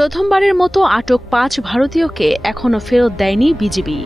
প্রথমবারের মতো আটক পাঁচ ভারতীয়কে এখনও ফেরত দেয়নি বিজিবি।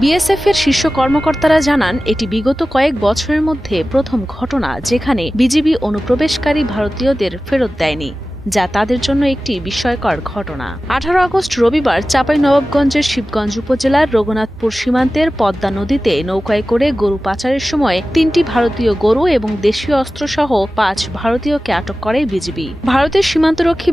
বিএসএফ এর শীর্ষ কর্মকর্তারা জানান, এটি বিগত কয়েক বছরের মধ্যে প্রথম ঘটনা যেখানে বিজিবি অনুপ্রবেশকারী ভারতীয়দের ফেরত দেয়নি। যা তাদের জন্য একটি বিস্ময়কর ঘটনা। আঠারো আগস্ট রবিবার চাপাই নবাবগঞ্জের শিবগঞ্জ উপজেলার রঘুনাথপুর সীমান্তের পদ্মা নদীতে নৌকায় করে গরু পাচারের সময় তিনটি ভারতীয় গরু এবং দেশীয় অস্ত্রসহ পাঁচ ভারতীয়কে আটক করে বিজিবি। ভারতের সীমান্তরক্ষী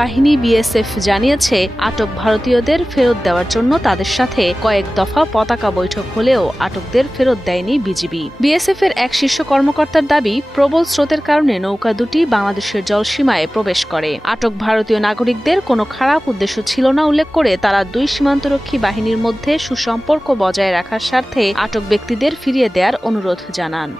বাহিনী বিএসএফ জানিয়েছে, আটক ভারতীয়দের ফেরত দেওয়ার জন্য তাদের সাথে কয়েক দফা পতাকা বৈঠক হলেও আটকদের ফেরত দেয়নি বিজিবি। বিএসএফ এর এক শীর্ষ কর্মকর্তার দাবি, প্রবল স্রোতের কারণে নৌকা দুটি বাংলাদেশের জলসীমায় প্রবেশ করে। আটক ভারতীয় নাগরিকদের কোনো খারাপ উদ্দেশ্য ছিল না উল্লেখ করে তারা দুই সীমান্তরক্ষী বাহিনীর মধ্যে সুসম্পর্ক বজায় রাখার স্বার্থে আটক ব্যক্তিদের ফিরিয়ে দেওয়ার অনুরোধ জানান।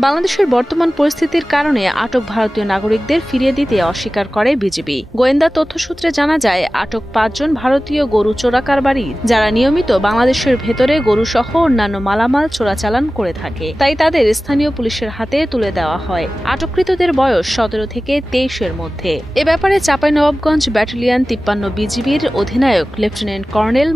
বাংলাদেশের বর্তমান পরিস্থিতির কারণে আটক ভারতীয় নাগরিকদের ফিরিয়ে দিতে অস্বীকার করে বিজিবি। গোয়েন্দা তথ্যসূত্রে জানা যায়, আটক পাঁচজন ভারতীয় গরু চোরাকারবারি যারা নিয়মিত বাংলাদেশের ভেতরে গরু সহ অন্যান্য মালামাল চোরাচালান করে থাকে। তাই তাদের স্থানীয় পুলিশের হাতে তুলে দেওয়া হয়। আটককৃতদের বয়স সতেরো থেকে তেইশের মধ্যে। এ ব্যাপারে চাঁপাইনবাবগঞ্জ ব্যাটালিয়ান তিপ্পান্ন বিজিবির অধিনায়ক লেফটেন্যান্ট কর্নেল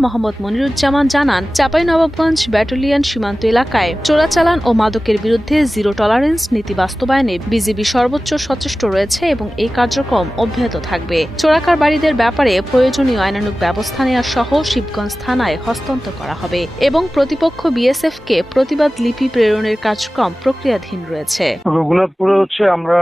মোহাম্মদ মনিরুজ্জামান জানান, চাঁপাইনবাবগঞ্জ ব্যাটালিয়ান সীমান্ত এলাকায় চোরাচালান ও মাদকের বিরুদ্ধে জিরো টলারেন্স নীতি বাস্তবায়নে বিজিবি সর্বোচ্চ সচেষ্ট রয়েছে এবং এই কার্যক্রম অব্যাহত থাকবে। চোরাকার বাড়িদের ব্যাপারে প্রয়োজনীয় আইনানুগ ব্যবস্থা নেওয়া সহ শিবগঞ্জ থানায় হস্তান্তর করা হবে এবং প্রতিপক্ষ বিএসএফ কে প্রতিবাদ লিপি প্রেরণের কার্যক্রম প্রক্রিয়াধীন রয়েছে। রঘুনাথপুরে হচ্ছে আমরা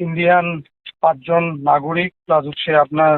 ইন্ডিয়ান পাঁচজন নাগরিক প্লাস হচ্ছে আপনার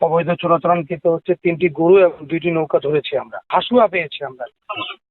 অবৈধ চোরাচালানকৃত হচ্ছে তিনটি গরু এবং দুইটি নৌকা ধরেছি আমরা। হাসুয়া পেয়েছি আমরা,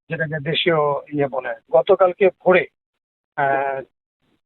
যেটাকে দেশীয় ইয়ে বলে। গতকালকে ভোরে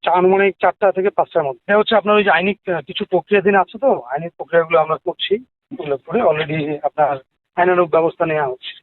আনুমানিক চারটা থেকে পাঁচটার মধ্যে। এটা হচ্ছে আপনার ওই যে আইনিক কিছু প্রক্রিয়াধীন আছে তো? আইনিক প্রক্রিয়াগুলো আমরা করছি। উল্লেখ করে অলরেডি আপনার আইনানুগ ব্যবস্থা নেওয়া হচ্ছে।